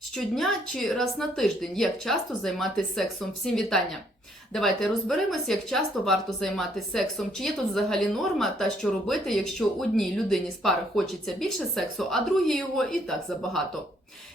Щодня чи раз на тиждень, як часто займатися сексом? Всім вітання! Давайте розберемося, як часто варто займатися сексом, чи є тут взагалі норма, та що робити, якщо одній людині з пари хочеться більше сексу, а другій його і так забагато.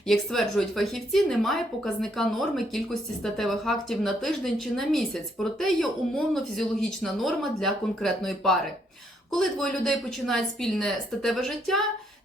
Як стверджують фахівці, немає показника норми кількості статевих актів на тиждень чи на місяць, проте є умовно фізіологічна норма для конкретної пари. Коли двоє людей починають спільне статеве життя,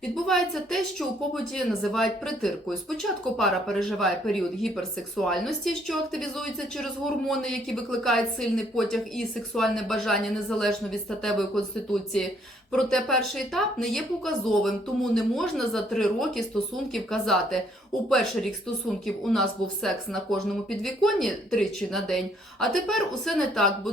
відбувається те, що у побуті називають притиркою. Спочатку пара переживає період гіперсексуальності, що активізується через гормони, які викликають сильний потяг і сексуальне бажання незалежно від статевої конституції. Проте перший етап не є показовим, тому не можна за три роки стосунків казати: у перший рік стосунків у нас був секс на кожному підвіконні тричі на день, а тепер усе не так, бо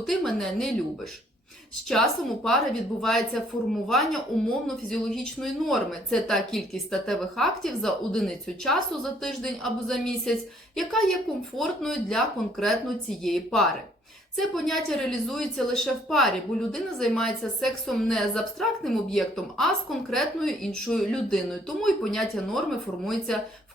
ти мене не любиш. З часом у пари відбувається формування умовно-фізіологічної норми. Це та кількість статевих актів за одиницю часу за тиждень або за місяць, яка є комфортною для конкретно цієї пари. Це поняття реалізується лише в парі, бо людина займається сексом не з абстрактним об'єктом, а з конкретною іншою людиною. Тому і поняття норми формується в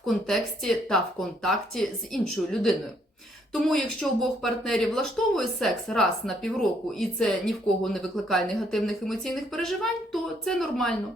контексті та в контакті з іншою людиною. Тому, якщо обох партнерів влаштовує секс раз на півроку, і це ні в кого не викликає негативних емоційних переживань, то це нормально.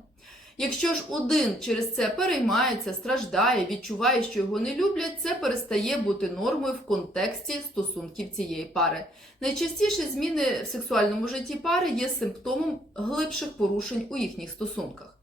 Якщо ж один через це переймається, страждає, відчуває, що його не люблять, це перестає бути нормою в контексті стосунків цієї пари. Найчастіше зміни в сексуальному житті пари є симптомом глибших порушень у їхніх стосунках.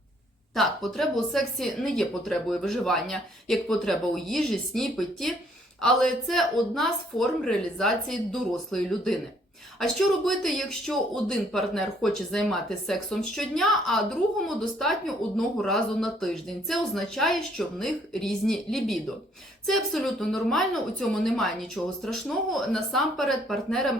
Так, потреба у сексі не є потребою виживання, як потреба у їжі, сні, питті, але це одна з форм реалізації дорослої людини. А що робити, якщо один партнер хоче займатися сексом щодня, а другому достатньо одного разу на тиждень? Це означає, що в них різні лібідо. Це абсолютно нормально, у цьому немає нічого страшного. Насамперед, партнерам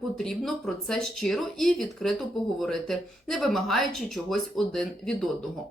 потрібно про це щиро і відкрито поговорити, не вимагаючи чогось один від одного.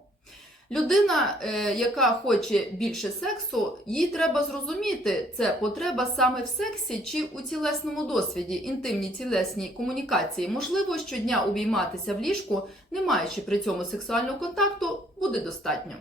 Людина, е, яка хоче більше сексу, їй треба зрозуміти, це потреба саме в сексі чи у тілесному досвіді, інтимній тілесній комунікації. Можливо, щодня обійматися в ліжку, не маючи при цьому сексуального контакту, буде достатньо.